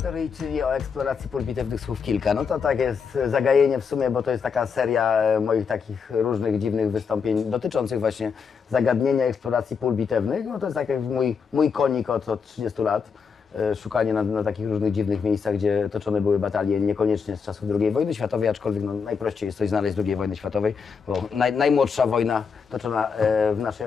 historyjczyni o eksploracji pulpitewnych słów kilka. No to tak jest zagajenie w sumie, bo to jest taka seria e, moich takich różnych dziwnych wystąpień dotyczących właśnie zagadnienia eksploracji pulpitewnych. No to jest tak jak mój, mój konik od, od 30 lat. e, Szukanie na, na takich różnych dziwnych miejscach, gdzie toczone były batalie, niekoniecznie z czasów II wojny światowej, aczkolwiek no, najprościej jest coś znaleźć z II wojny światowej, bo naj, najmłodsza wojna toczona e, w naszej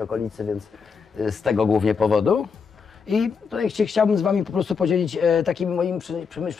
okolicy, więc z tego głównie powodu. I tutaj chci- chciałbym z Wami po prostu podzielić e, takimi moimi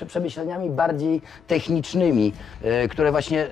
przemyśleniami bardziej technicznymi, e, które właśnie e,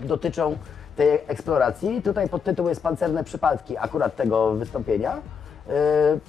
dotyczą tej eksploracji. Tutaj podtytuł jest Pancerne przypadki akurat tego wystąpienia.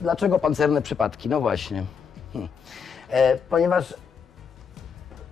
Dlaczego pancerne przypadki? No właśnie. E, ponieważ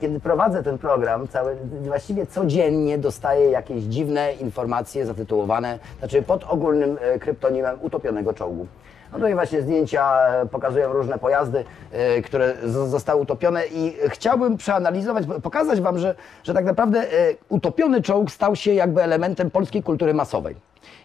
kiedy prowadzę ten program, cały, właściwie codziennie dostaję jakieś dziwne informacje zatytułowane, znaczy pod ogólnym kryptonimem utopionego czołgu. No tutaj właśnie zdjęcia e, pokazują różne pojazdy, e, które zostały utopione i chciałbym przeanalizować, pokazać Wam, że, że tak naprawdę e, utopiony czołg stał się jakby elementem polskiej kultury masowej.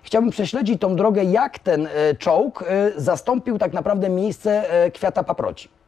Chciałbym prześledzić tą drogę, jak ten czołg zastąpił tak naprawdę miejsce kwiata paproci.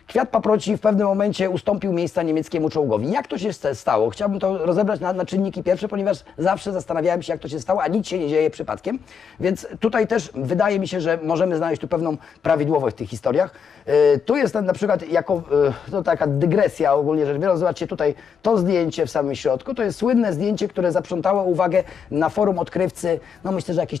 Kwiat paproci w pewnym momencie ustąpił miejsca niemieckiemu czołgowi. Jak to się sta- stało? Chciałbym to rozebrać na, na czynniki pierwsze, ponieważ zawsze zastanawiałem się, jak to się stało, a nic się nie dzieje przypadkiem. Więc tutaj też wydaje mi się, że możemy znaleźć tu pewną prawidłowość w tych historiach. Yy, tu jest ten na przykład jako yy, to taka dygresja ogólnie rzecz biorąc. Zobaczcie tutaj to zdjęcie w samym środku. To jest słynne zdjęcie, które zaprzątało uwagę na forum odkrywcy, no myślę, że jakieś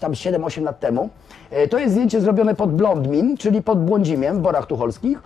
tam 7-8 lat temu. Yy, to jest zdjęcie zrobione pod Blondmin, czyli pod Błądzimiem w Borach Tucholskich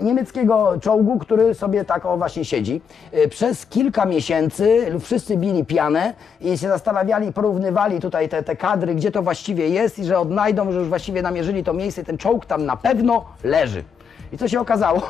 niemieckiego czołgu, który sobie tak o właśnie siedzi. Y, Przez kilka miesięcy wszyscy bili pianę i się zastanawiali, porównywali tutaj te, te kadry, gdzie to właściwie jest i że odnajdą, że już właściwie namierzyli to miejsce i ten czołg tam na pewno leży. I co się okazało?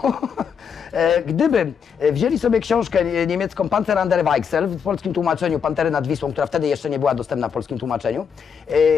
E, Gdyby e, wzięli sobie książkę e, niemiecką Panzer an der Weichsel w polskim tłumaczeniu Pantery nad Wisłą, która wtedy jeszcze nie była dostępna w polskim tłumaczeniu,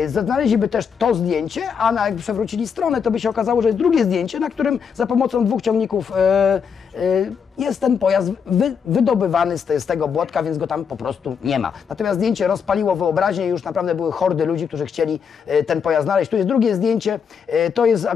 znaleźliby też to zdjęcie, a jak przewrócili stronę, to by się okazało, że jest drugie zdjęcie, na którym za pomocą dwóch ciągników jest ten pojazd wy, wydobywany z, te, z tego błotka, więc go tam po prostu nie ma. Natomiast zdjęcie rozpaliło wyobraźnię i już naprawdę były hordy ludzi, którzy chcieli e, ten pojazd znaleźć. Tu jest drugie zdjęcie, e, to jest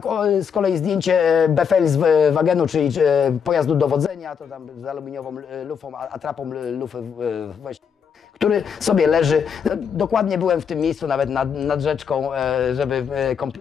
z kolei zdjęcie Befehlswagenu, czyli pojazdu dowodzenia, to tam z aluminiową lufą, atrapą lufy właśnie który sobie leży. Dokładnie byłem w tym miejscu, nawet nad, nad rzeczką, e, żeby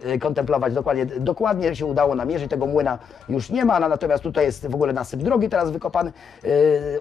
e, e, kontemplować dokładnie. Dokładnie się udało namierzyć, tego młyna już nie ma, natomiast tutaj jest w ogóle nasyp drogi teraz wykopany,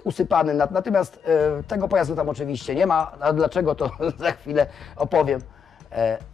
usypany. Nat- Natomiast tego pojazdu tam oczywiście nie ma, a dlaczego to za chwilę opowiem.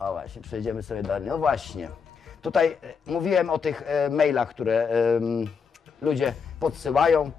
O właśnie, przejdziemy sobie dalej. No właśnie, tutaj mówiłem o tych mailach, które ludzie podsyłają.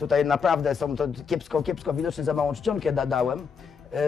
Tutaj naprawdę są to kiepsko, kiepsko widoczne, za małą czcionkę da- dałem. Yy,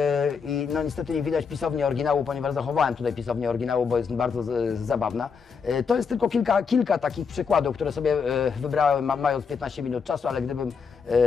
I no niestety nie widać pisowni oryginału, ponieważ zachowałem tutaj pisownię oryginału, bo jest bardzo z, zabawna. Yy, To jest tylko kilka, kilka takich przykładów, które sobie wybrałem ma, mając 15 minut czasu, ale gdybym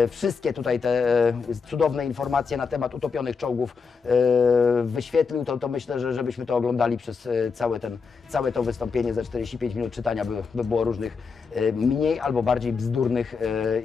wszystkie tutaj te cudowne informacje na temat utopionych czołgów wyświetlił, to, to myślę, że żebyśmy to oglądali przez całe, ten, całe to wystąpienie za 45 minut czytania, by, by było różnych mniej albo bardziej bzdurnych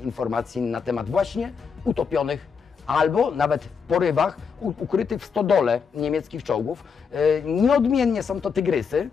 informacji na temat właśnie utopionych albo nawet w porywach ukrytych w stodole niemieckich czołgów. E, Nieodmiennie są to tygrysy,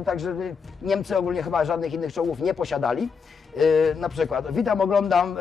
e, także Niemcy ogólnie chyba żadnych innych czołgów nie posiadali. E, Na przykład, witam, oglądam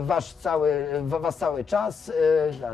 wasz cały, wa- was cały czas.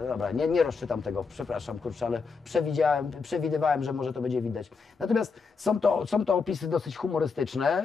Dobra, nie, nie rozczytam tego, przepraszam, kurczę, ale przewidziałem, przewidywałem, że może to będzie widać. Natomiast są to, są to opisy dosyć humorystyczne,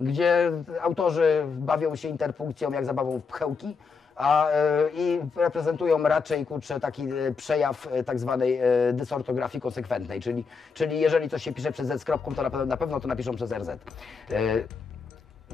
gdzie autorzy bawią się interpunkcją jak zabawą w pchełki a, e, i reprezentują raczej kurczę, taki e, przejaw e, tak zwanej dysortografii konsekwentnej, czyli, czyli jeżeli coś się pisze przez z kropką, to na pewno, na pewno to napiszą przez RZ.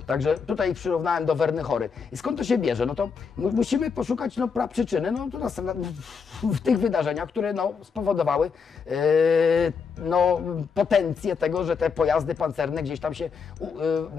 Także tutaj przyrównałem do Wernychory. I skąd to się bierze? No to mu- musimy poszukać no, pra przyczyny no, w tych wydarzeniach, które no, spowodowały yy, no, potencję tego, że te pojazdy pancerne gdzieś tam się yy,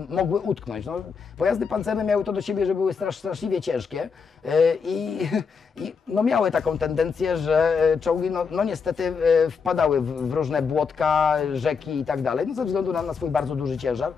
mogły utknąć. No, pojazdy pancerne miały to do siebie, że były strasz, straszliwie ciężkie yy, i, i no, miały taką tendencję, że yy, czołgi no, no niestety yy, wpadały w, w różne błotka, rzeki i tak dalej, no, ze względu na, na swój bardzo duży ciężar.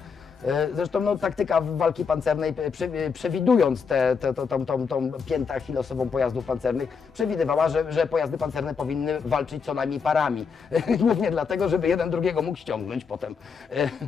E, Zresztą no, taktyka walki pancernej, e, e, przewidując tę te, tą, piętę achillesową pojazdów pancernych, przewidywała, że, że pojazdy pancerne powinny walczyć co najmniej parami. Głównie dlatego, żeby jeden drugiego mógł ściągnąć potem.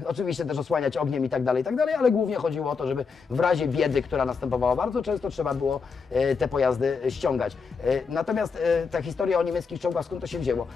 Oczywiście też osłaniać ogniem i tak dalej, i tak dalej, ale głównie chodziło o to, żeby w razie biedy, która następowała bardzo często, trzeba było te pojazdy ściągać. Natomiast ta historia o niemieckich czołgach, skąd to się wzięło?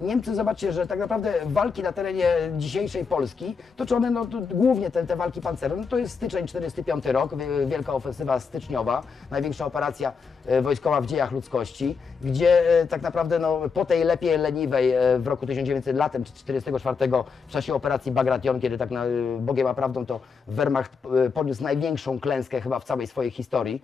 Niemcy, zobaczcie, że tak naprawdę walki na terenie dzisiejszej Polski toczone no, głównie te, te walki pancerne, no, to jest styczeń 45 rok, wi- wielka ofensywa styczniowa, największa operacja e, wojskowa w dziejach ludzkości, gdzie e, tak naprawdę no, po tej lepie leniwej e, w roku 1900, latem 44 w czasie operacji Bagration, kiedy tak na, Bogiem a prawdą to Wehrmacht poniósł największą klęskę chyba w całej swojej historii,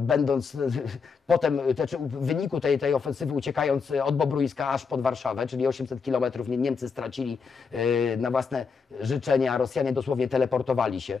będąc potem, znaczy w wyniku tej, tej ofensywy uciekając od Bobruiska aż pod Warszawę, czyli 800 kilometrów Nie- Niemcy stracili e, na własne życzenia, a Rosjanie dosłownie teleportowali się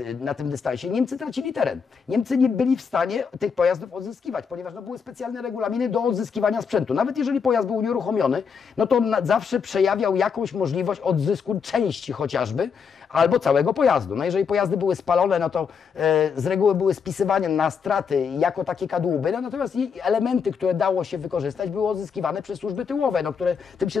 na tym dystansie. Niemcy tracili teren. Niemcy nie byli w stanie tych pojazdów odzyskiwać, ponieważ no, były specjalne regulaminy do odzyskiwania sprzętu. Nawet jeżeli pojazd był nieruchomiony, no to on zawsze przejawiał jakąś możliwość odzysku części chociażby, albo całego pojazdu. No jeżeli pojazdy były spalone, no to e, z reguły były spisywane na straty jako takie kadłuby, no, natomiast elementy, które dało się wykorzystać, były odzyskiwane przez służby tyłowe, no, które tym się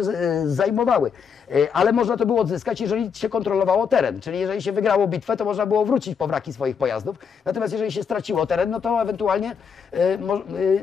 e, zajmowały. E, ale można to było odzyskać, jeżeli się kontrolowało teren, czyli jeżeli się wygrało bitwę, to można było wrócić po wraki swoich pojazdów, natomiast jeżeli się straciło teren, no to ewentualnie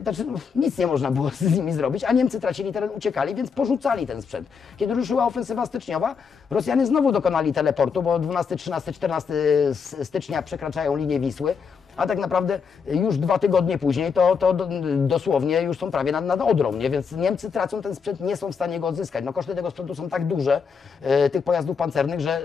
znaczy, no, nic nie można było z nimi zrobić, a Niemcy tracili teren, uciekali, więc porzucali ten sprzęt. Kiedy ruszyła ofensywa styczniowa, Rosjanie znowu dokonali teleportu, bo 12, 13, 14 s- stycznia przekraczają linię Wisły, a tak naprawdę już dwa tygodnie później to, to do- dosłownie już są prawie nad, nad Odrą, nie? więc Niemcy tracą ten sprzęt, nie są w stanie go odzyskać. No, koszty tego sprzętu są tak duże, e, tych pojazdów pancernych, że e,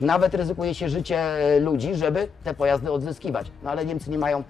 nawet ryzykuje się życie e, ludzi, żeby te pojazdy odzyskiwać. No ale Niemcy nie mają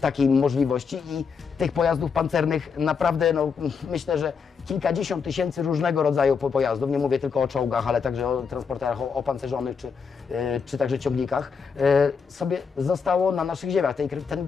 takiej możliwości i tych pojazdów pancernych naprawdę, no, myślę, że kilkadziesiąt tysięcy różnego rodzaju po- pojazdów, nie mówię tylko o czołgach, ale także o transporterach opancerzonych czy, e, czy także ciągnikach, e, sobie zostało na naszych ziemiach. Ten, e,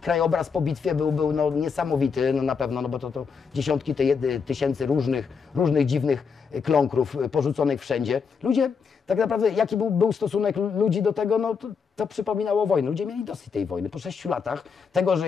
krajobraz po bitwie był, był no, niesamowity, no na pewno, no bo to, to dziesiątki ty, tysięcy różnych, różnych dziwnych kląkrów y, porzuconych wszędzie. Ludzie, tak naprawdę, jaki był, był stosunek lu- ludzi do tego, no to, to przypominało wojnę. Ludzie mieli dosyć tej wojny. Po sześciu latach tego, że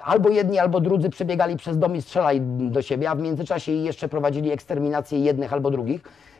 albo jedni, albo drudzy przebiegali przez dom i strzelali do siebie, a w międzyczasie jeszcze prowadzili eksterminację jednych albo drugich, y,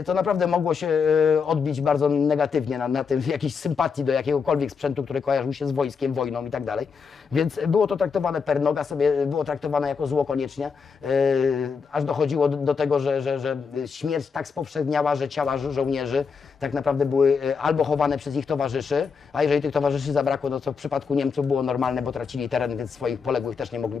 to naprawdę mogło się y, odbić bardzo negatywnie na, na tym jakiejś sympatii do jakiegokolwiek sprzętu, który kojarzył się z wojskiem, wojną i tak dalej. Więc było to traktowane per noga sobie, było traktowane jako zło koniecznie, y, aż dochodziło do, do tego, że, że, że śmierć tak spowszedniała, że ciała żo- żołnierzy tak naprawdę były y, albo chowane przez ich towarzyszy, a jeżeli tych towarzyszy zabrakło, no co w przypadku Niemców było normalne, bo tracili teren, więc swoich poległych też nie mogli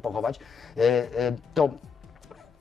pochować, y, y, to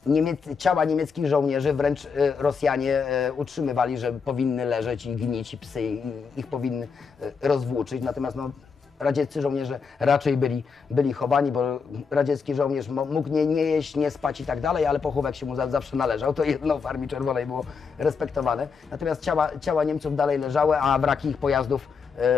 Niemiec, ciała niemieckich żołnierzy wręcz e, Rosjanie e, utrzymywali, że powinny leżeć i gnić i psy i ich powinny e, rozwłóczyć. Natomiast no, radzieccy żołnierze raczej byli, byli chowani, bo radziecki żołnierz mógł nie, nie jeść, nie spać i tak dalej, ale pochówek się mu za, zawsze należał. To jedno w Armii Czerwonej było respektowane. Natomiast ciała, ciała Niemców dalej leżały, a wraki ich pojazdów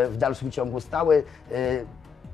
w dalszym ciągu stały.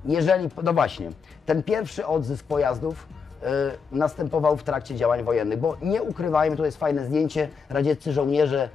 Jeżeli, no właśnie, ten pierwszy odzysk pojazdów następował w trakcie działań wojennych, bo nie ukrywajmy, to jest fajne zdjęcie, radzieccy żołnierze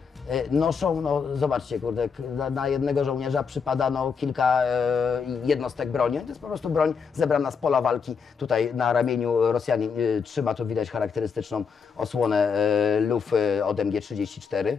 noszą, no zobaczcie, kurde, na, jednego żołnierza przypada no, kilka y, jednostek broni, to jest po prostu broń zebrana z pola walki, tutaj na ramieniu Rosjanin y, trzyma, tu widać charakterystyczną osłonę lufy od MG-34. Y,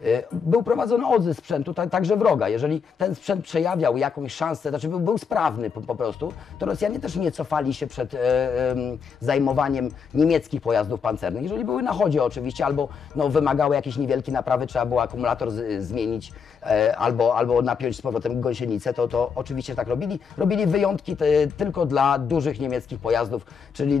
Był prowadzony odzysk sprzętu, ta, także wroga, jeżeli ten sprzęt przejawiał jakąś szansę, znaczy był, był sprawny po, po prostu, to Rosjanie też nie cofali się przed e, em, zajmowaniem niemieckich pojazdów pancernych. Jeżeli były na chodzie oczywiście, albo no, wymagały jakiejś niewielkiej naprawy, trzeba było akumulator z, zmienić, e, albo, albo napiąć z powrotem gąsienicę, to, to oczywiście tak robili. Robili wyjątki te, tylko dla dużych niemieckich pojazdów, czyli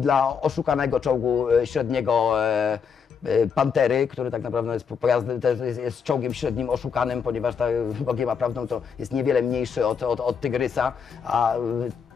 dla oszukanego czołgu e, średniego e, e, Pantery, który tak naprawdę jest pojazdem, jest, jest czołgiem średnim oszukanym, ponieważ ta, Bogiem a prawdą to jest niewiele mniejszy od, od, od Tygrysa, a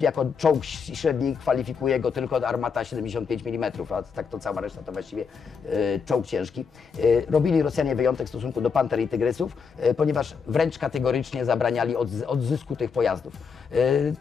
jako czołg średni kwalifikuje go tylko armata 75 mm, a tak to cała reszta to właściwie y, czołg ciężki. Y, robili Rosjanie wyjątek w stosunku do Panter i Tygrysów, y, ponieważ wręcz kategorycznie zabraniali odzy- odzysku tych pojazdów.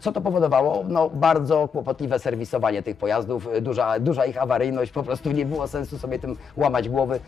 Co to powodowało? No, bardzo kłopotliwe serwisowanie tych pojazdów, duża, duża ich awaryjność, po prostu nie było sensu sobie tym łamać głowy.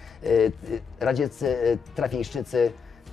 Radzieccy y, trafiejszczycy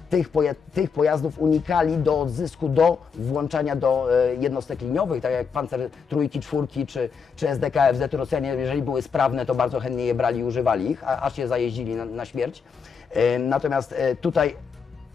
tych, poja- tych pojazdów unikali do odzysku, do włączania do e, jednostek liniowych, tak jak pancer trójki, czwórki czy, czy SDK, FZ. Rosjanie, jeżeli były sprawne, to bardzo chętnie je brali i używali ich, a, aż je zajeździli na, na śmierć. E, Natomiast e, tutaj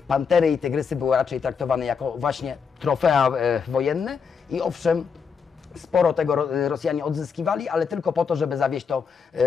pantery i tygrysy były raczej traktowane jako właśnie trofea e, wojenne i owszem, sporo tego Ro- Rosjanie odzyskiwali, ale tylko po to, żeby zawieźć to e,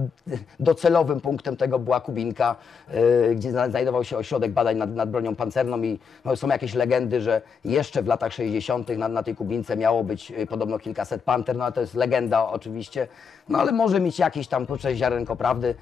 docelowym punktem tego była Kubinka, e, gdzie zna- znajdował się ośrodek badań nad, nad bronią pancerną i no, są jakieś legendy, że jeszcze w latach 60. Na, na tej Kubince miało być e, podobno kilkaset panter, no ale to jest legenda oczywiście, no ale może mieć jakieś tam kurczę ziarenko prawdy.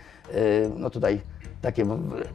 No tutaj takie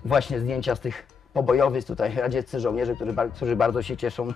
właśnie zdjęcia z tych pobojowisk, tutaj radzieccy żołnierze, którzy, którzy bardzo się cieszą.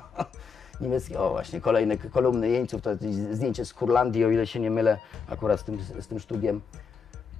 Niemiecki, o właśnie, kolejne kolumny jeńców, to zdjęcie z Kurlandii, o ile się nie mylę, akurat z tym, z tym sztugiem.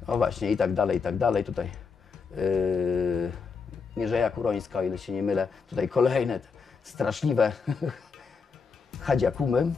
O właśnie, i tak dalej, i tak dalej. Tutaj yy, Mierzeja Kurońska, o ile się nie mylę. Tutaj kolejne straszliwe hadziakumy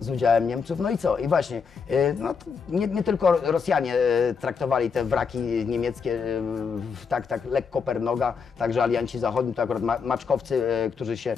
z udziałem Niemców. No i co? I właśnie, y, no, nie, nie tylko Rosjanie y, traktowali te wraki niemieckie y, tak, tak lekko per noga, także alianci zachodni, to akurat ma- maczkowcy, którzy się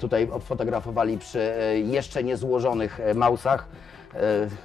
tutaj fotografowali przy jeszcze niezłożonych mausach, y,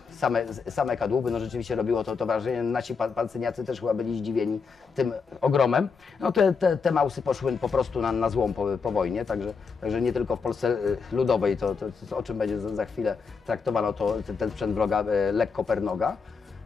same, same kadłuby, no rzeczywiście robiło to, to wrażenie. Nasi pan, pancerniacy też chyba byli zdziwieni tym ogromem. No te, te, te mausy poszły po prostu na, na złom po, po wojnie, także, także nie tylko w Polsce y, ludowej, to, to, to o czym będzie za, za chwilę traktowano to, ten, sprzęt wroga y, lekko per noga.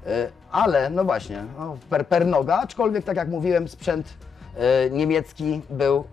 Y, Ale no właśnie, no, per, per noga, aczkolwiek tak jak mówiłem, sprzęt niemiecki był,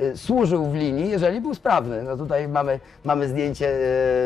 y, służył w linii, jeżeli był sprawny. No tutaj mamy, mamy zdjęcie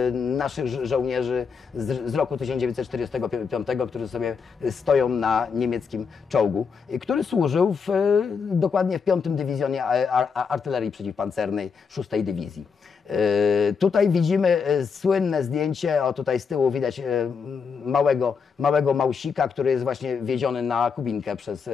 y, naszych żo- żołnierzy z, z roku 1945, którzy sobie stoją na niemieckim czołgu, który służył w, dokładnie w 5 Dywizjonie Artylerii Przeciwpancernej 6 Dywizji. Tutaj widzimy słynne zdjęcie, o tutaj z tyłu widać małego, małego mausika, który jest właśnie wiedziony na Kubinkę przez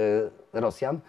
Rosjan.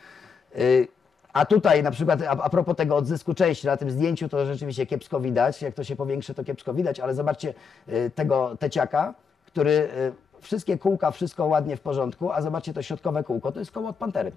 Y, A tutaj na przykład a, a propos tego odzysku części, na tym zdjęciu to rzeczywiście kiepsko widać, jak to się powiększy to kiepsko widać, ale zobaczcie y, tego teciaka, który y, wszystkie kółka, wszystko ładnie w porządku, a zobaczcie to środkowe kółko, to jest koło od Pantery.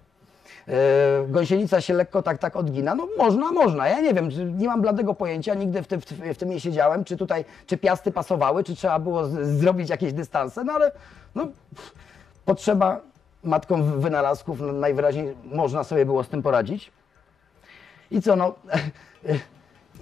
Gąsienica się lekko tak, tak odgina. No można, można. Ja nie wiem, nie mam bladego pojęcia, nigdy w tym, w, tym- nie siedziałem, czy tutaj, czy piasty pasowały, czy trzeba było z, zrobić jakieś dystanse, no ale no, potrzeba matką wynalazków, no, najwyraźniej można sobie było z tym poradzić. I co, no...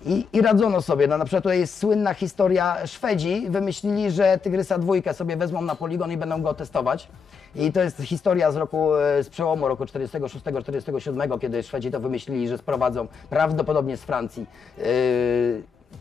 I, I radzono sobie. No, na przykład tutaj jest słynna historia Szwedzi. Wymyślili, że Tygrysa dwójkę sobie wezmą na poligon i będą go testować. I to jest historia z roku, e, z przełomu roku 46-47, kiedy Szwedzi to wymyślili, że sprowadzą prawdopodobnie z Francji yy,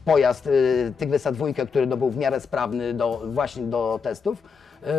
pojazd yy, Tygrysa dwójkę, który był w miarę sprawny do, właśnie do testów. Yy,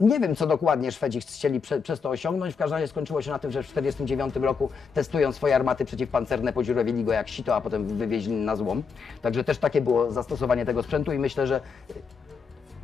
nie wiem, co dokładnie Szwedzi chcieli prze, przez to osiągnąć. W każdym razie skończyło się na tym, że w 1949 roku testując swoje armaty przeciwpancerne podziurawili go jak sito, a potem wywieźli na złom. Także też takie było zastosowanie tego sprzętu i myślę, że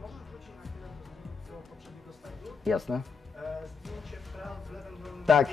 Może wrócić na chwilę do, do poprzedniego slajdu. jasne. Tak.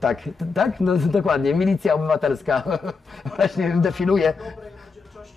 Tak, tak, no, dokładnie. Milicja obywatelska właśnie defiluje.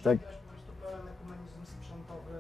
Tak. sprzętowy.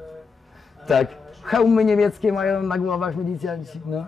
e, Tak. Hełmy niemieckie mają na głowach milicjanci. No.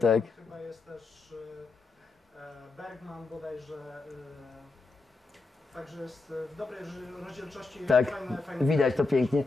Tak. Chyba jest też Bergman bodajże. e, Także jest e, w dobrej roz- rozdzielczości. Tak, fajne, fajne widać to pięknie.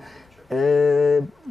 Yy,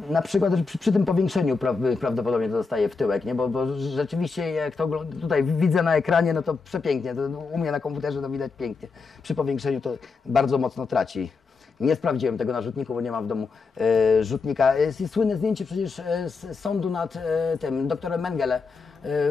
na przykład przy, przy tym powiększeniu pra, prawdopodobnie to zostaje w tyłek, nie? Bo, bo rzeczywiście jak to tutaj widzę na ekranie, no to przepięknie, to u mnie na komputerze to widać pięknie. Przy powiększeniu to bardzo mocno traci. Nie sprawdziłem tego na rzutniku, bo nie mam w domu e, rzutnika. Jest, słynne zdjęcie przecież e, z sądu nad e, tym doktorem Mengele e,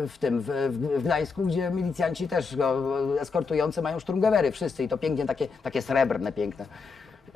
w tym, w, w, Gdańsku, gdzie milicjanci też go eskortujący mają szturmgewery, wszyscy i to pięknie, takie, takie srebrne, piękne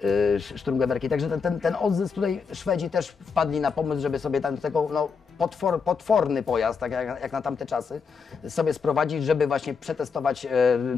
y, szturmgewerki. Także ten, ten, ten odzysk tutaj Szwedzi też wpadli na pomysł, żeby sobie tam tego no, potwor, potworny pojazd, tak jak, jak na tamte czasy, sobie sprowadzić, żeby właśnie przetestować e,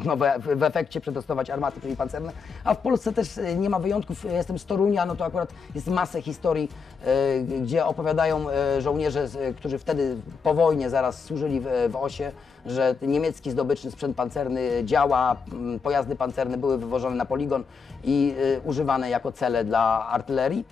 nowe, w efekcie przetestować armaty przeciwpancerne. A w Polsce też e, nie ma wyjątków. Ja Jestem z Torunia, no to akurat jest masę historii, e, gdzie opowiadają żołnierze, którzy wtedy po wojnie zaraz służyli w, w osie, że niemiecki zdobyczny sprzęt pancerny działa, pojazdy pancerne były wywożone na poligon i używane jako cele dla artylerii.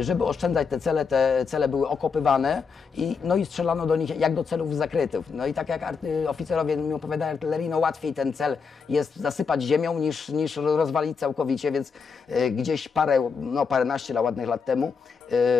Żeby oszczędzać te cele, te cele były okopywane i no i strzelano do nich jak do celów zakrytych. No i tak jak oficerowie mi opowiadają artylerii, no łatwiej ten cel jest zasypać ziemią niż, niż rozwalić całkowicie, więc e, gdzieś parę, no paręnaście lat, ładnych lat temu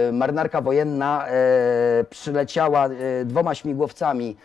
e, marynarka wojenna e, przyleciała dwoma śmigłowcami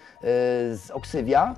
z Oksywia,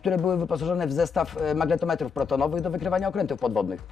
które były wyposażone w zestaw e, magnetometrów protonowych do wykrywania okrętów podwodnych.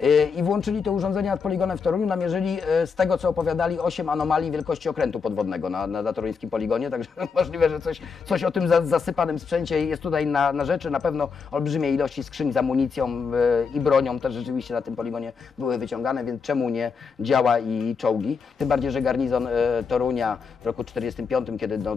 E, I włączyli te urządzenia nad poligonem w Toruniu, namierzyli e, z tego, co opowiadali, 8 anomalii wielkości okrętu podwodnego na, na, toruńskim poligonie, także możliwe, że coś, coś o tym za, zasypanym sprzęcie jest tutaj na, na rzeczy. Na pewno olbrzymie ilości skrzyń z amunicją i bronią też rzeczywiście na tym poligonie były wyciągane, więc czemu nie działa i czołgi? Tym bardziej, że garnizon Torunia w roku 1945, kiedy no,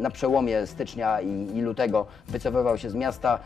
na przełomie stycznia i, i lutego wycofywał się z miasta,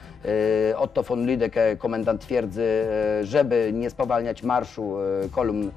e, Otto von Lüdecke, komendant twierdzy, e, żeby nie spowalniać marszu e, kolumn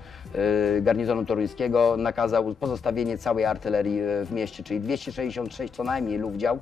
garnizonu toruńskiego, nakazał pozostawienie całej artylerii w mieście, czyli 266 co najmniej lufdział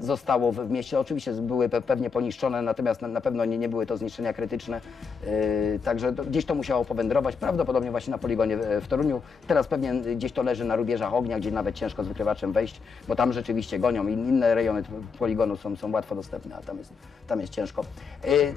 zostało w mieście. Oczywiście były pe- pewnie poniszczone, natomiast na, pewno nie, nie były to zniszczenia krytyczne. E, Także gdzieś to musiało powędrować, prawdopodobnie właśnie na poligonie w, Toruniu. Teraz pewnie gdzieś to leży na rubieżach ognia, gdzie nawet ciężko z wykrywaczem wejść, bo tam rzeczywiście gonią. In- Inne rejony poligonu są, są łatwo dostępne, a tam jest, tam jest ciężko.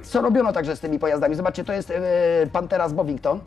Co robiono także z tymi pojazdami? Zobaczcie, to jest Pantera z Bovington.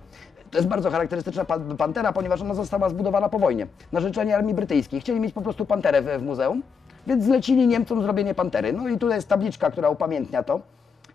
To jest bardzo charakterystyczna pan- pantera, ponieważ ona została zbudowana po wojnie na życzenie armii brytyjskiej. Chcieli mieć po prostu panterę w, w muzeum, więc zlecili Niemcom zrobienie pantery. No i tutaj jest tabliczka, która upamiętnia to.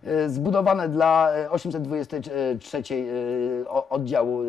E, Zbudowane dla e, 823 e, o- oddziału e,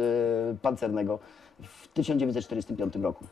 pancernego w 1945 roku.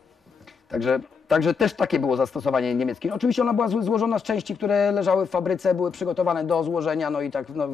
Także, także też takie było zastosowanie niemieckie. Oczywiście ona była zło- złożona z części, które leżały w fabryce, były przygotowane do złożenia, no i tak, no,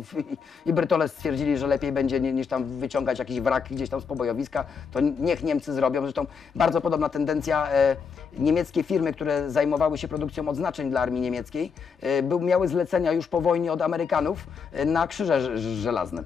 i, Brytole stwierdzili, że lepiej będzie niż tam wyciągać jakiś wrak gdzieś tam z pobojowiska, to niech Niemcy zrobią. Zresztą bardzo podobna tendencja, e, niemieckie firmy, które zajmowały się produkcją odznaczeń dla armii niemieckiej, e, był, miały zlecenia już po wojnie od Amerykanów e, na krzyże żelazne.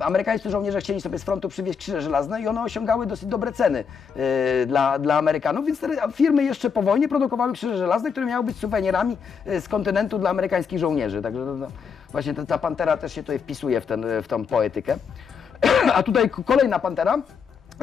Amerykańscy żołnierze chcieli sobie z frontu przywieźć krzyże żelazne i one osiągały dosyć dobre ceny yy, dla, dla Amerykanów, więc te firmy jeszcze po wojnie produkowały krzyże żelazne, które miały być suwenirami yy, z kontynentu dla amerykańskich żołnierzy. Także no, no, właśnie ta, ta pantera też się tutaj wpisuje w, ten, w tą poetykę. A tutaj kolejna pantera.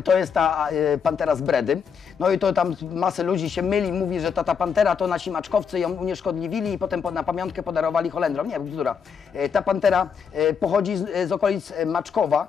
To jest ta y, pantera z Bredy. No i to tam masę ludzi się myli, mówi, że ta, ta pantera to nasi maczkowcy ją unieszkodliwili i potem po, na pamiątkę podarowali Holendrom. Nie, bzdura. Y, Ta pantera y, pochodzi z, z okolic Maczkowa.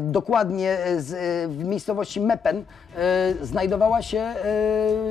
Dokładnie z, w miejscowości Mepen znajdowała się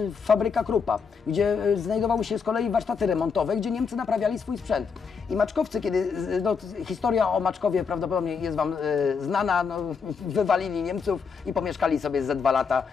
y, fabryka Krupa, gdzie y, znajdowały się z kolei warsztaty remontowe, gdzie Niemcy naprawiali swój sprzęt. I Maczkowcy, kiedy, no, historia o Maczkowie prawdopodobnie jest Wam znana, no, wywalili Niemców i pomieszkali sobie ze dwa lata,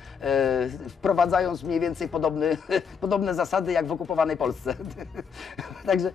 wprowadzając mniej więcej podobny, podobne zasady jak w okupowanej Polsce. Także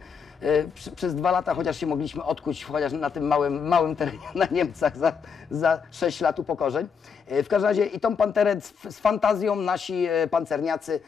przy, przez dwa lata chociaż się mogliśmy odkuć, chociaż na tym małym, małym terenie na Niemcach za, za 6 lat upokorzeń. Y, W każdym razie i tą panterę z, z fantazją nasi y, pancerniacy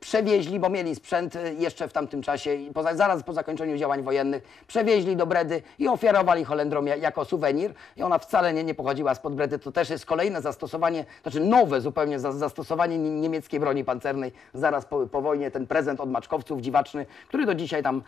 przewieźli, bo mieli sprzęt jeszcze w tamtym czasie, zaraz po zakończeniu działań wojennych, przewieźli do Bredy i ofiarowali Holendrom ja- jako suwenir. I ona wcale nie, nie pochodziła spod Bredy. To też jest kolejne zastosowanie, znaczy nowe zupełnie za, zastosowanie ni- niemieckiej broni pancernej zaraz po, po wojnie. Ten prezent od maczkowców dziwaczny, który do dzisiaj tam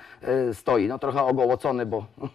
stoi. No trochę ogołocony, bo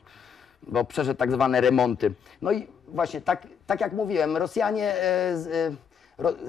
bo przeszedł tak zwane remonty. No i właśnie tak, tak jak mówiłem, Rosjanie, e, e,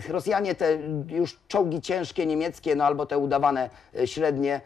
Rosjanie te już czołgi ciężkie niemieckie, no albo te udawane e, średnie,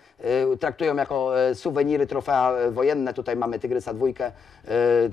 e, traktują jako e, suweniry, trofea wojenne. Tutaj mamy Tygrysa dwójkę.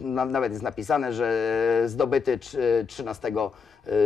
Na, nawet jest napisane, że zdobyty trz- 13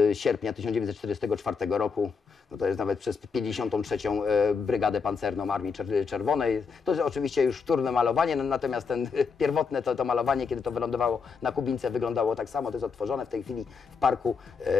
e, sierpnia 1944 roku. No to jest nawet przez 53. e, Brygadę Pancerną Armii Czer- Czerwonej. To jest oczywiście już wtórne malowanie, no, natomiast ten pierwotne to, to malowanie, kiedy to wylądowało na Kubince, wyglądało tak samo. To jest odtworzone w tej chwili w parku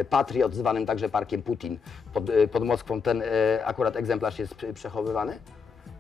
Patriot, zwanym także Parkiem Putin. Pod, e, pod Moskwą ten e, akurat egzemplarz jest przechowywany.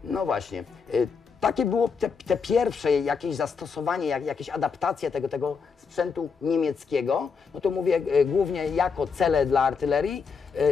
No właśnie. Y, Takie było te, te pierwsze jakieś zastosowanie, jak, jakieś adaptacje tego, tego sprzętu niemieckiego. No to mówię y, głównie jako cele dla artylerii, y,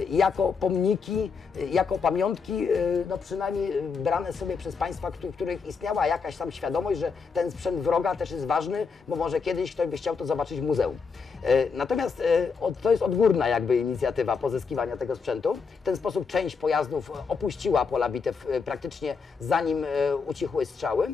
jako pomniki, y, jako pamiątki, y, no przynajmniej y, brane sobie przez państwa, których istniała jakaś tam świadomość, że ten sprzęt wroga też jest ważny, bo może kiedyś ktoś by chciał to zobaczyć w muzeum. Y, Natomiast y, to jest odgórna jakby inicjatywa pozyskiwania tego sprzętu. W ten sposób część pojazdów opuściła pola bitew y, praktycznie zanim y, ucichły strzały.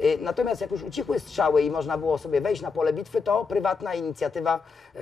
Y, Natomiast jak już ucichły strzały i można było sobie wejść na pole bitwy, to prywatna inicjatywa y,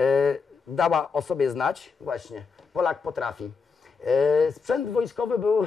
dała o sobie znać. Właśnie, Polak potrafi. E, Sprzęt wojskowy był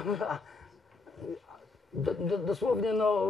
do, do, dosłownie no,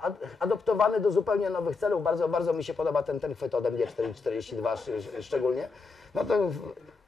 ad, adoptowany do zupełnie nowych celów. Bardzo, bardzo mi się podoba ten, ten chwyt ode mnie 442 sz- sz- szczególnie. No to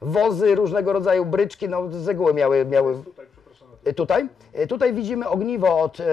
wozy, różnego rodzaju bryczki, no z reguły miały, miały E, Tutaj, e, tutaj widzimy ogniwo od e,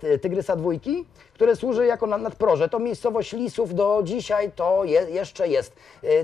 ty- Tygrysa dwójki, które służy jako na- nadproże. To miejscowość Lisów do dzisiaj to je, jeszcze jest.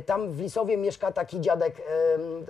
Tam w Lisowie mieszka taki dziadek,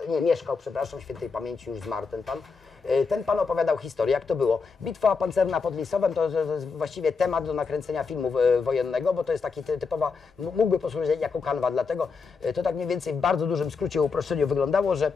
nie mieszkał, przepraszam, świętej pamięci już zmarł ten pan. E, Ten pan opowiadał historię, jak to było. Bitwa pancerna pod Lisowem to, to jest właściwie temat do nakręcenia filmu e, wojennego, bo to jest taki ty- typowa, mógłby posłużyć jako kanwa, dlatego e, to tak mniej więcej w bardzo dużym skrócie, uproszczeniu wyglądało, że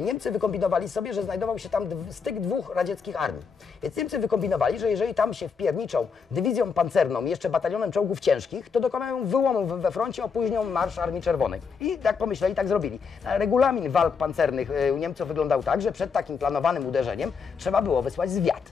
Niemcy wykombinowali sobie, że znajdował się tam styk dwóch radzieckich armii. Więc Niemcy wykombinowali, że jeżeli tam się wpierniczą dywizją pancerną, jeszcze batalionem czołgów ciężkich, to dokonają wyłomu we- froncie, opóźnią marsz Armii Czerwonej. I tak pomyśleli, tak zrobili. Regulamin walk pancernych u Niemców wyglądał tak, że przed takim planowanym uderzeniem trzeba było wysłać zwiat.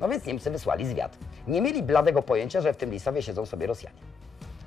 No więc Niemcy wysłali zwiat. Nie mieli bladego pojęcia, że w tym Lisowie siedzą sobie Rosjanie.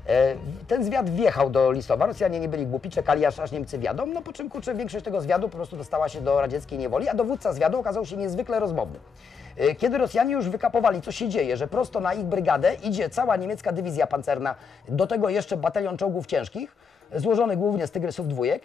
E, Ten zwiad wjechał do Lisowa, Rosjanie nie byli głupi, czekali aż, aż Niemcy wjadą, no po czym kurczę, większość tego zwiadu po prostu dostała się do radzieckiej niewoli, a dowódca zwiadu okazał się niezwykle rozmowny. E, Kiedy Rosjanie już wykapowali, co się dzieje, że prosto na ich brygadę idzie cała niemiecka dywizja pancerna, do tego jeszcze batalion czołgów ciężkich, złożony głównie z tygrysów dwójek,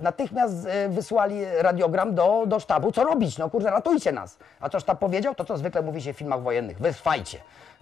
natychmiast e, wysłali radiogram do, do sztabu, co robić, no kurde, ratujcie nas. A co sztab powiedział? To co zwykle mówi się w filmach wojennych, wytrwajcie.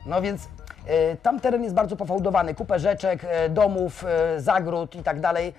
No więc e, tam teren jest bardzo pofałdowany, kupę rzeczek, domów, zagród i tak dalej.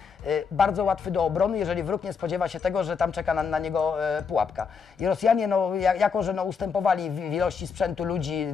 Bardzo łatwy do obrony, jeżeli wróg nie spodziewa się tego, że tam czeka na, na niego pułapka. I Rosjanie, no, ja- jako że no, ustępowali w, ilości sprzętu ludzi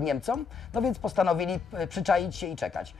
Niemcom, no więc postanowili przyczaić się i czekać.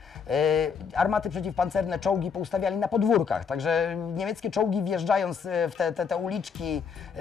Armaty przeciwpancerne, czołgi poustawiali na podwórkach, także niemieckie czołgi wjeżdżając e, w te, te, te uliczki e,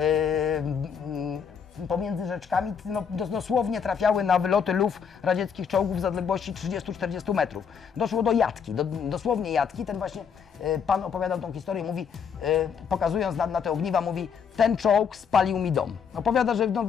m, pomiędzy rzeczkami no, dos- dosłownie trafiały na wyloty luf radzieckich czołgów z odległości 30-40 metrów. Doszło do jatki, do, dosłownie jatki. Ten właśnie e, pan opowiadał tą historię, mówi, e, pokazując na, na te ogniwa, mówi, ten czołg spalił mi dom. Opowiada, że no,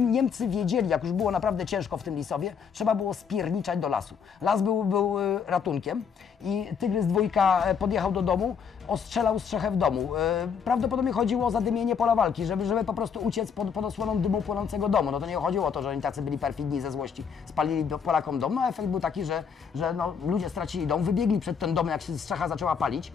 Niemcy wiedzieli, jak już było naprawdę ciężko w tym Lisowie, trzeba było spierniczać do lasu. Las był, był e, ratunkiem i Tygrys dwójka e, podjechał do domu, ostrzelał strzechę w domu. E, Prawdopodobnie chodziło o zadymienie pola walki, żeby, żeby po prostu uciec pod, pod osłoną dymu płonącego domu. No to nie chodziło o to, że oni tacy byli perfidni ze złości, spalili Polakom dom. No efekt był taki, że, że no, ludzie stracili dom, wybiegli przed ten dom, jak się strzecha zaczęła palić.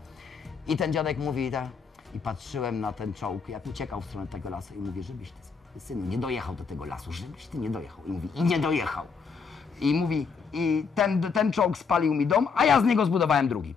I ten dziadek mówi tak, i patrzyłem na ten czołg, jak uciekał w stronę tego lasu i mówi, żebyś ty, synu, nie dojechał do tego lasu, żebyś ty nie dojechał. I mówi, i nie dojechał. I mówi, i ten, ten czołg spalił mi dom, a ja z niego zbudowałem drugi.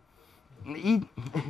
I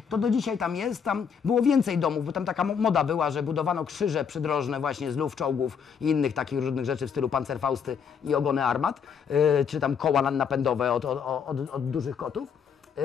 to do dzisiaj tam jest. Tam było więcej domów, bo tam taka mo- moda była, że budowano krzyże przydrożne właśnie z luf czołgów i innych takich różnych rzeczy w stylu pancerfausty i ogony armat, yy, czy tam koła na- napędowe od, od, od, od dużych kotów. Yy,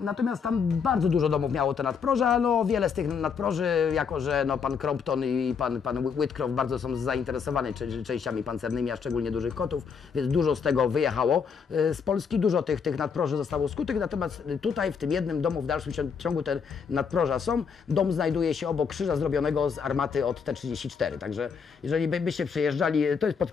Natomiast tam bardzo dużo domów miało te nadproża, no wiele z tych nadproży, jako że no, pan Crompton i pan, pan Whitcroft bardzo są zainteresowani częściami pancernymi, a szczególnie dużych kotów, więc dużo z tego wyjechało yy, z Polski, dużo tych, tych nadproży zostało skutych, natomiast tutaj w tym jednym domu w dalszym cią- ciągu te nadproża są. Dom znajduje się obok krzyża zrobionego z armaty od T-34, także jeżeli by- byście przyjeżdżali, to jest pod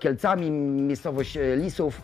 Kielcami, miejscowość e, Lisów,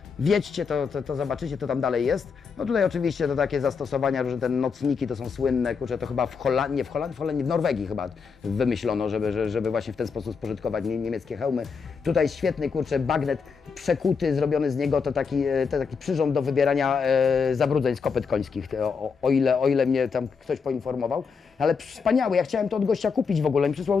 Wiedźcie, to, to, to zobaczycie, to tam dalej jest. No tutaj oczywiście to takie zastosowania, że te nocniki to są słynne, kurczę, to chyba w Holandii, nie w Holandii, w w Norwegii chyba wymyślono, żeby, że- żeby właśnie w ten sposób spożytkować nie, niemieckie hełmy. Tutaj świetny, kurczę, bagnet przekuty, zrobiony z niego, to taki, e, to taki przyrząd do wybierania e, zabrudzeń z kopyt końskich, o, o, ile, o ile mnie tam ktoś poinformował. Ale wspaniały, ja chciałem to od gościa kupić w ogóle, mi przysłał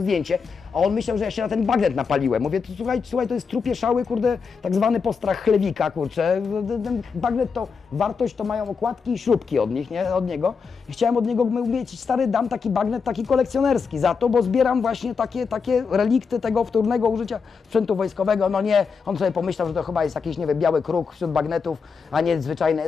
zdjęcie, a on myślał, że ja się na ten bagnet napaliłem. Mówię, to, słuchaj, słuchaj, to jest trupieszały, kurde, tak zwany postrach chlewika, kurczę. Ten- bagnet to, wartość to mają okładki i śrubki od nich, nie, od niego. I chciałem od niego mówić, stary, dam taki bagnet, taki kolekcjonerski za to, bo zbieram właśnie takie, takie relikty tego wtórnego użycia sprzętu wojskowego. No nie, on sobie pomyślał, że to chyba jest jakiś, nie wiem, biały kruk wśród bagnetów, a nie zwyczajny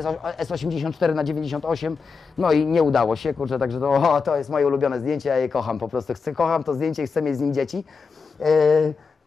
S84 na 98. No i nie udało się, kurczę, także to, o, to jest moje ulubione zdjęcie, ja je kocham po prostu. Chcę, kocham to zdjęcie i chcę mieć z nim dzieci. Yy,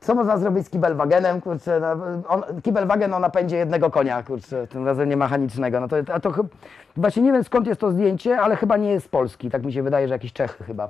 co można zrobić z Kibelwagenem? Kurczę, no, on, Kibelwagen o napędzie jednego konia, kurczę, tym razem nie mechanicznego. No to, a to chyba, właśnie nie wiem skąd jest to zdjęcie, ale chyba nie jest z Polski. Tak mi się wydaje, że jakiś Czech chyba.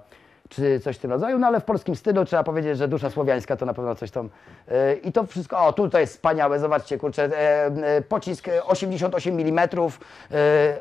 Czy coś w tym rodzaju, no ale w polskim stylu trzeba powiedzieć, że dusza słowiańska to na pewno coś tam. E, I to wszystko, o tutaj jest wspaniałe, zobaczcie, kurczę, e, e, pocisk 88 mm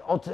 od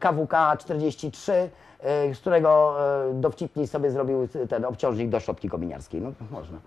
KWK 43, e, z którego dowcipni sobie zrobił ten obciążnik do szczotki kominiarskiej. No można.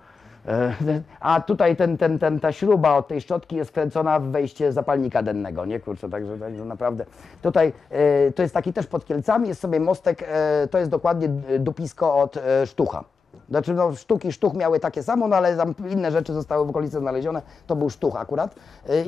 E, A tutaj ten, ten, ten, ta śruba od tej szczotki jest wkręcona w wejście zapalnika dennego, nie kurczę, także, także naprawdę. Tutaj e, to jest taki też pod Kielcami, jest sobie mostek, e, to jest dokładnie dupisko od sztucha. Znaczy no, sztuki sztuch miały takie samo, no ale inne rzeczy zostały w okolicy znalezione, to był sztuch akurat.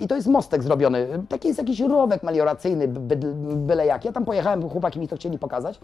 I to jest mostek zrobiony, taki jest jakiś rowek melioracyjny, by, byle jak. Ja tam pojechałem, chłopaki mi to chcieli pokazać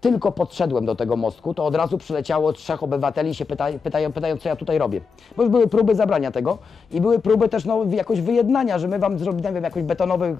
tylko podszedłem do tego mostku, to od razu przyleciało trzech obywateli i się pyta, pytają, pytają, co ja tutaj robię. Bo już były próby zabrania tego i były próby też no, jakoś wyjednania, że my wam zrobimy, nie wiem, jakoś betonowy,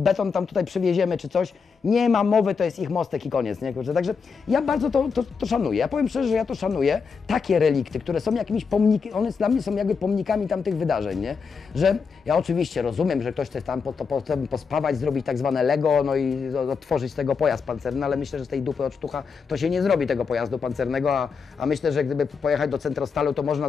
beton tam tutaj przywieziemy czy coś. Nie ma mowy, to jest ich mostek i koniec, nie? Także ja bardzo to, to, to szanuję. Ja powiem szczerze, że ja to szanuję. Takie relikty, które są jakimiś pomnikami, one dla mnie są jakby pomnikami tamtych wydarzeń, nie? Że ja oczywiście rozumiem, że ktoś chce tam po, to potem pospawać, zrobić tak zwane Lego, no i otworzyć tego pojazd pancerny, ale myślę, że z tej dupy od sztucha to się nie zrobi tego pojazdu pancernego, a, a myślę, że gdyby pojechać do Centrostalu, to można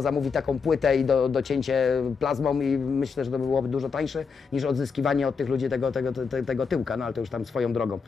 zamówić taką płytę i do, docięcie plazmą i myślę, że to by byłoby dużo tańsze niż odzyskiwanie od tych ludzi tego, tego, te, tego tyłka, no ale to już tam swoją drogą.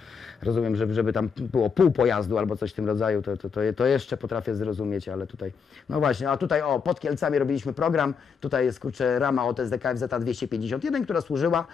Rozumiem, że żeby tam było pół pojazdu albo coś w tym rodzaju, to, to, to, to jeszcze potrafię zrozumieć, ale tutaj, no właśnie, a tutaj o, pod Kielcami robiliśmy program, tutaj jest kurczę rama od SDKFZ 251, która służyła,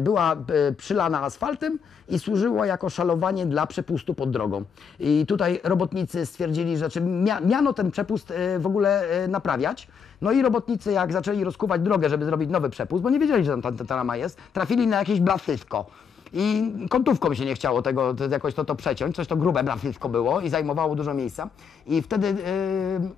była e, przylana asfaltem i służyła jako szalowanie dla przepustu pod drogą. I tutaj robotnicy stwierdzili, że znaczy mia, miano ten przepust e, w ogóle e, naprawiać. No i robotnicy jak zaczęli rozkuwać drogę, żeby zrobić nowy przepust, bo nie wiedzieli, że tam ta, ta rama jest, trafili na jakieś blastysko. I kątówką się nie chciało tego jakoś to, to przeciąć, coś to grube blafisko było i zajmowało dużo miejsca. I wtedy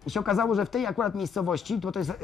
yy, się okazało, że w tej akurat miejscowości, bo to jest yy,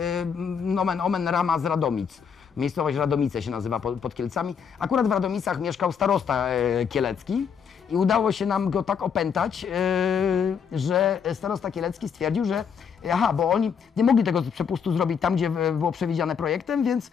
nomen omen rama z Radomic. Miejscowość Radomice się nazywa pod, pod Kielcami. Akurat w Radomicach mieszkał starosta yy, kielecki. I udało się nam go tak opętać, yy, że starosta Kielecki stwierdził, że aha, bo oni nie mogli tego przepustu zrobić tam, gdzie było przewidziane projektem, więc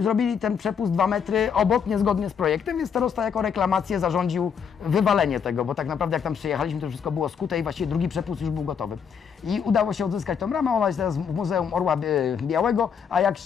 zrobili ten przepust dwa metry obok, niezgodnie z projektem, więc starosta jako reklamację zarządził wywalenie tego, bo tak naprawdę jak tam przyjechaliśmy, to wszystko było skute i właściwie drugi przepust już był gotowy. I udało się odzyskać tą ramę, ona jest teraz w Muzeum Orła Białego, a jak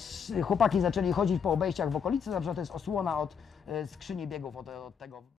chłopaki zaczęli chodzić po obejściach w okolicy, na to jest osłona od e, skrzyni biegów, od, od tego